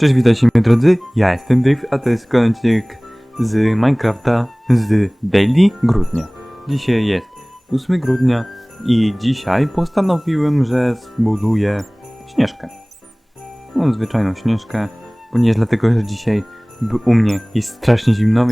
Cześć, witajcie moi drodzy, ja jestem Dave, a to jest kolejny z Minecrafta z Daily Grudnia. Dzisiaj jest 8 grudnia i dzisiaj postanowiłem, że zbuduję śnieżkę. No, zwyczajną śnieżkę, ponieważ dlatego, że dzisiaj u mnie jest strasznie zimno,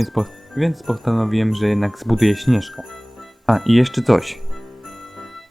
więc postanowiłem, że jednak zbuduję śnieżkę. A, i jeszcze coś.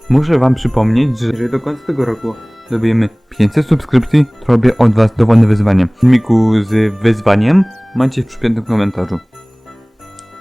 Muszę wam przypomnieć, że jeżeli do końca tego roku dobijemy 500 subskrypcji, to robię od was dowolne wyzwanie. W filmiku z wyzwaniem macie w przypiętym komentarzu.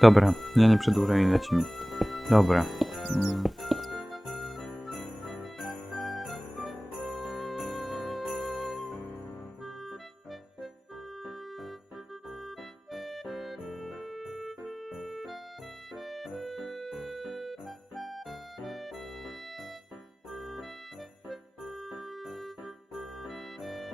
Dobra, ja nie przedłużam i lecimy. Dobra.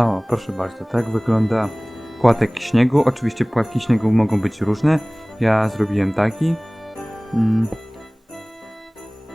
O, proszę bardzo, tak wygląda płatek śniegu. Oczywiście płatki śniegu mogą być różne. Ja zrobiłem taki. Mm.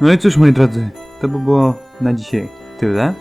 No i cóż, moi drodzy, to by było na dzisiaj tyle.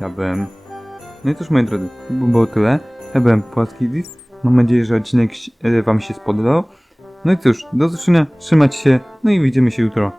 Ja byłem... No i cóż, moi drodzy, to by było tyle. Ja byłem Płaski Dis. Mam nadzieję, że odcinek e, wam się spodobał. No i cóż, do zobaczenia, trzymać się, no i widzimy się jutro.